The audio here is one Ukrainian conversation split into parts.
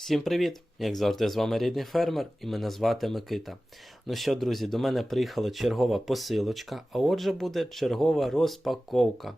Всім привіт! Як завжди, з вами рідний фермер і мене звати Микита. Ну що, друзі, до мене приїхала чергова посилочка, а отже буде чергова розпаковка.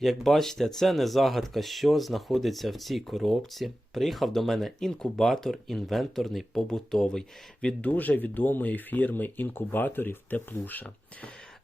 Як бачите, це не загадка, що знаходиться в цій коробці. Приїхав до мене інкубатор інвенторний побутовий від дуже відомої фірми інкубаторів Теплуша.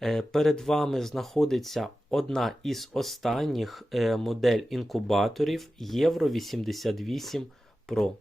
Е, Перед вами знаходиться одна із останніх е, модель інкубаторів Євро 88 Pro.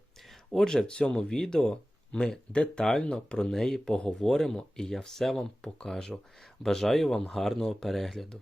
Отже, в цьому відео ми детально про неї поговоримо і я все вам покажу. Бажаю вам гарного перегляду.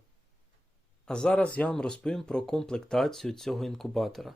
А зараз я вам розповім про комплектацію цього інкубатора.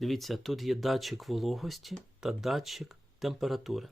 Дивіться, тут є датчик вологості та датчик температури.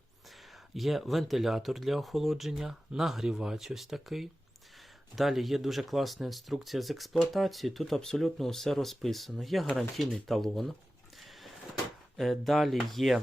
Є вентилятор для охолодження, нагрівач ось такий. Далі є дуже класна інструкція з експлуатації. Тут абсолютно все розписано. Є гарантійний талон. Е, Далі є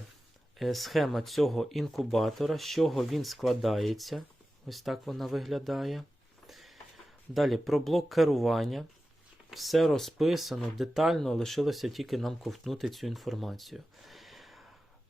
е, схема цього інкубатора, з чого він складається. Ось так вона виглядає. Далі про блок керування. Все розписано детально, лишилося тільки нам ковтнути цю інформацію.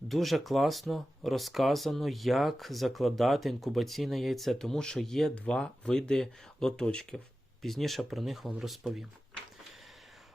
Дуже класно розказано, як закладати інкубаційне яйце, тому що є два види лоточків. Пізніше про них вам розповім.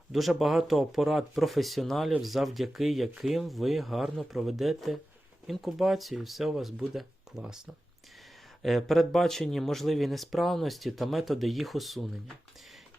Дуже багато порад професіоналів, завдяки яким ви гарно проведете інкубацію, все у вас буде класно. Е, Передбачені можливі несправності та методи їх усунення.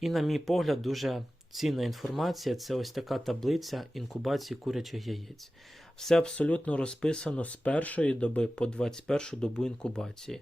І, на мій погляд, дуже цінна інформація це ось така таблиця інкубації курячих яєць. Все абсолютно розписано з першої доби по 21 добу інкубації.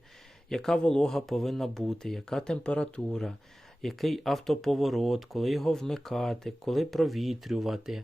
Яка волога повинна бути, яка температура, який автоповорот, коли його вмикати, коли провітрювати.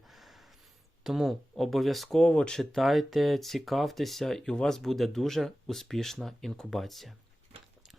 Тому обов'язково читайте, цікавтеся, і у вас буде дуже успішна інкубація.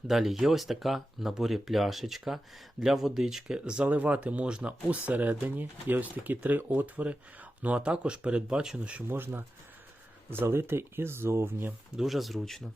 Далі є ось така в наборі пляшечка для водички. Заливати можна усередині, є ось такі три отвори. Ну а також передбачено, що можна залити і ззовні. Дуже зручно.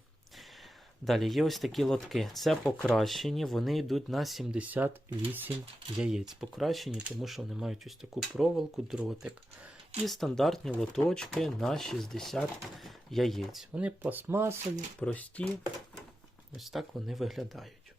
Далі є ось такі лотки. Це покращені, вони йдуть на 78 яєць. Покращені, тому що вони мають ось таку проволоку, дротик. І стандартні лоточки на 60 яєць. Вони пластмасові, прості. Ось так вони виглядають.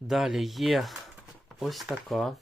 Далі є ось така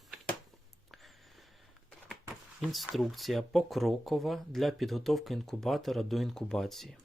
інструкція покрокова для підготовки інкубатора до інкубації.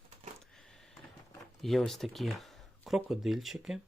Є ось такі крокодильчики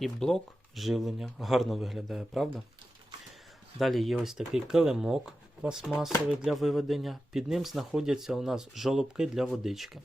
і блок живлення. Гарно виглядає, правда? Далі є ось такий килимок пластмасовий для виведення. Під ним знаходяться у нас жолобки для водички.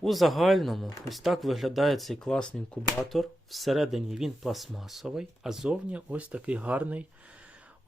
У загальному ось так виглядає цей класний інкубатор. Всередині він пластмасовий, а зовні ось такий гарний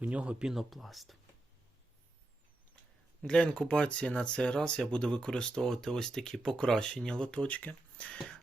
у нього пінопласт. Для інкубації на цей раз я буду використовувати ось такі покращені лоточки.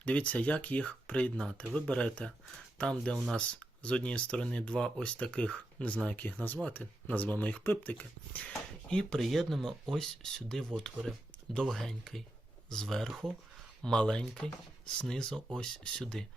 Дивіться, як їх приєднати. Ви берете там, де у нас з однієї сторони два ось таких, не знаю, як їх назвати, назвемо їх пиптики. І приєднуємо ось сюди в отвори. Довгенький зверху, маленький, знизу ось сюди.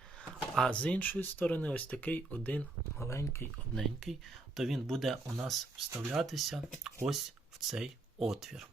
А з іншої сторони, ось такий один маленький, одненький, то він буде у нас вставлятися ось в цей отвір.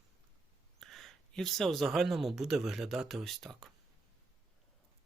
І все в загальному буде виглядати ось так.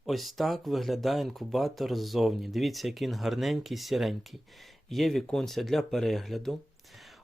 Ось так виглядає інкубатор ззовні. Дивіться, який він гарненький, сіренький. Є віконця для перегляду.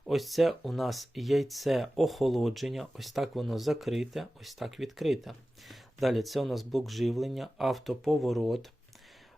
Ось це у нас яйце охолодження. Ось так воно закрите, ось так відкрите. Далі це у нас блок живлення, автоповорот,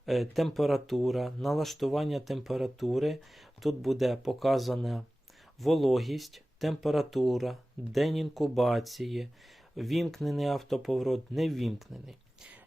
е, температура, налаштування температури. Тут буде показана вологість, температура, день інкубації, вімкнений автоповорот, не вімкнений.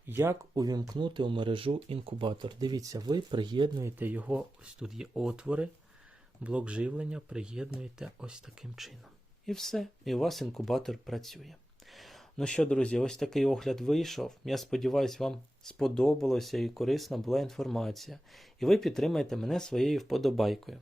Як увімкнути у мережу інкубатор? Дивіться, ви приєднуєте його, ось тут є отвори, блок живлення, приєднуєте ось таким чином. І все, і у вас інкубатор працює. Ну що, друзі, ось такий огляд вийшов. Я сподіваюся, вам сподобалося і корисна була інформація. І ви підтримаєте мене своєю вподобайкою.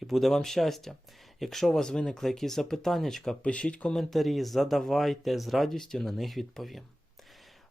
І буде вам щастя! Якщо у вас виникли якісь запитання, пишіть коментарі, задавайте, з радістю на них відповім.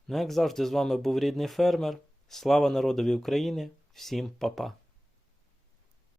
Ну, як завжди, з вами був рідний фермер. Слава народові України! Всім па-па!